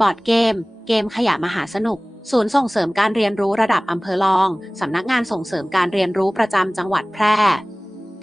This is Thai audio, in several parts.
บอร์ดเกม เกมขยะมหาสนุก ศูนย์ส่งเสริมการเรียนรู้ระดับอำเภอรอง สำนักงานส่งเสริมการเรียนรู้ประจำจังหวัดแพร่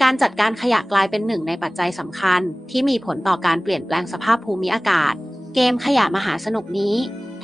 การจัดการขยะกลายเป็นหนึ่งในปัจจัยสำคัญ ที่มีผลต่อการเปลี่ยนแปลงสภาพภูมิอากาศ เกมขยะมหาสนุกนี้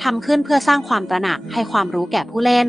ทำขึ้นเพื่อสร้างความตระหนักให้ความรู้แก่ผู้เล่น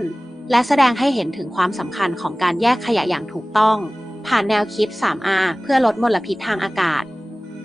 และแสดงให้เห็นถึงความสำคัญของการแยกขยะอย่างถูกต้อง ผ่านแนวคิด 3R เพื่อลดมลพิษทางอากาศ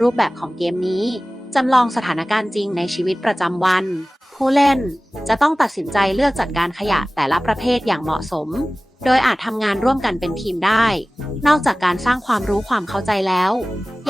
รูปแบบของเกมนี้ จำลองสถานการณ์จริงในชีวิตประจำวัน ผู้เล่นจะต้องตัดสินใจเลือกจัดการขยะแต่ละประเภทอย่างเหมาะสม โดยอาจทำงานร่วมกันเป็นทีมได้ นอกจากการสร้างความรู้ความเข้าใจแล้ว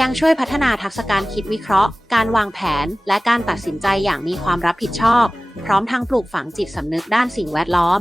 ยังช่วยพัฒนาทักษะการคิดวิเคราะห์ การวางแผน และการตัดสินใจอย่างมีความรับผิดชอบ พร้อมทั้งปลูกฝังจิตสำนึกด้านสิ่งแวดล้อม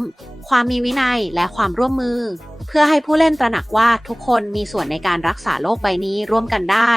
ความมีวินัยและความร่วมมือ เพื่อให้ผู้เล่นตระหนักว่าทุกคนมีส่วนในการรักษาโลกใบนี้ร่วมกันได้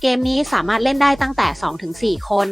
เกมนี้สามารถเล่นได้ตั้งแต่ 2-4 คน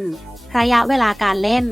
ระยะเวลาการเล่น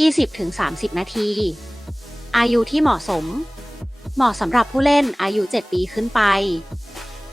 20-30 นาที อายุที่เหมาะสม เหมาะสำหรับผู้เล่นอายุ 7 ปีขึ้นไป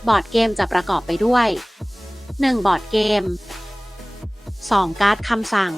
บอร์ดเกมจะประกอบไปด้วย 1. บอร์ดเกม 2. การ์ดคำสั่ง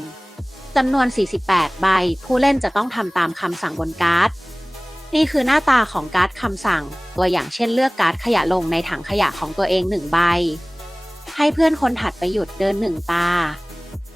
จำนวน 48 ใบ ผู้เล่นจะต้องทำตามคำสั่งบนการ์ด นี่คือหน้าตาของการ์ดคำสั่ง ตัวอย่างเช่นเลือกการ์ดขยะลงในถังขยะของตัวเอง 1 ใบ ให้เพื่อนคนถัดไปหยุดเดิน1ตา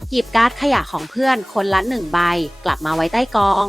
หยิบการ์ดขยะของเพื่อนคนละ1ใบกลับมาไว้ใต้กอง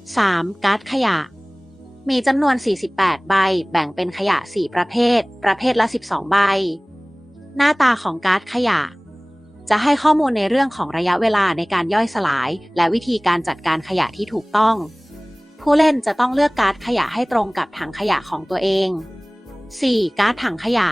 3. การ์ดขยะ มีจำนวน 48 ใบ แบ่งเป็นขยะ 4 ประเภท ประเภทละ 12 ใบ หน้าตาของการ์ดขยะ จะให้ข้อมูลในเรื่องของระยะเวลาในการย่อยสลาย และวิธีการจัดการขยะที่ถูกต้อง ผู้เล่นจะต้องเลือกการ์ดขยะให้ตรงกับถังขยะของตัวเอง 4. การ์ดถังขยะ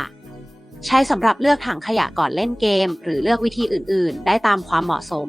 ใช้สำหรับเลือกถังขยะก่อนเล่นเกม หรือเลือกวิธีอื่น ๆ ได้ตามความเหมาะสม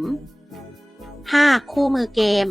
5. คู่มือเกม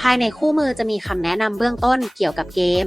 ภายในคู่มือจะมีคำแนะนำเบื้องต้นเกี่ยวกับเกม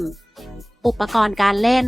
อุปกรณ์การเล่น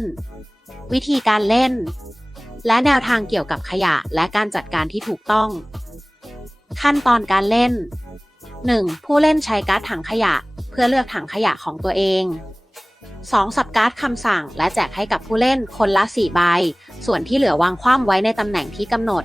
วิธีการเล่น และแนวทางเกี่ยวกับขยะและการจัดการที่ถูกต้อง ขั้นตอนการเล่น 1. ผู้เล่นใช้การ์ดถังขยะ เพื่อเลือกถังขยะของตัวเอง 2. สับการ์ดคำสั่ง และแจกให้กับผู้เล่นคนละ 4 ใบ ส่วนที่เหลือวางคว่ำไว้ในตำแหน่งที่กำหนด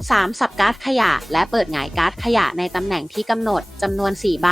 3. สับการ์ดขยะ และเปิดหงายการ์ดขยะในตำแหน่งที่กำหนดจำนวน 4 ใบ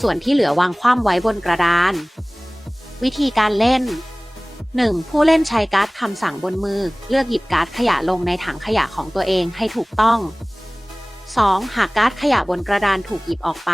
ส่วนที่เหลือวางคว่ำไว้บนกระดาน วิธีการเล่น 1. ผู้เล่นใช้การ์ดคำสั่งบนมือ เลือกหยิบการ์ดขยะลงในถังขยะของตัวเองให้ถูกต้อง 2. หากการ์ดขยะบนกระดานถูกหยิบออกไป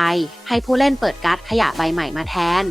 ให้ผู้เล่นเปิดการ์ดขยะใบใหม่มาแทน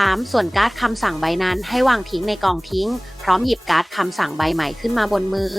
3. ส่วนการ์ดคำสั่งใบนั้นให้วางทิ้งในกองทิ้ง พร้อมหยิบการ์ดคำสั่งใบใหม่ขึ้นมาบนมือ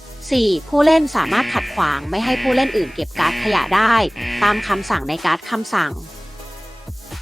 4. ผู้เล่นสามารถขัดขวางไม่ให้ผู้เล่นอื่นเก็บการ์ดขยะได้ ตามคำสั่งในการ์ดคำสั่ง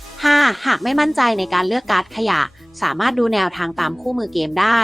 5. หากไม่มั่นใจในการเลือกการ์ดขยะ สามารถดูแนวทางตามคู่มือเกมได้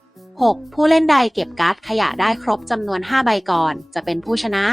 6. ผู้เล่นใดเก็บการ์ดขยะได้ครบจำนวน 5 ใบก่อน จะเป็นผู้ชนะ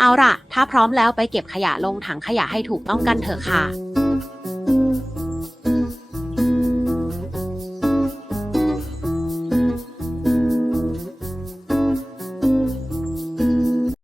เอาล่ะ ถ้าพร้อมแล้วไปเก็บขยะลงถังขยะให้ถูกต้องกันเถอะค่ะ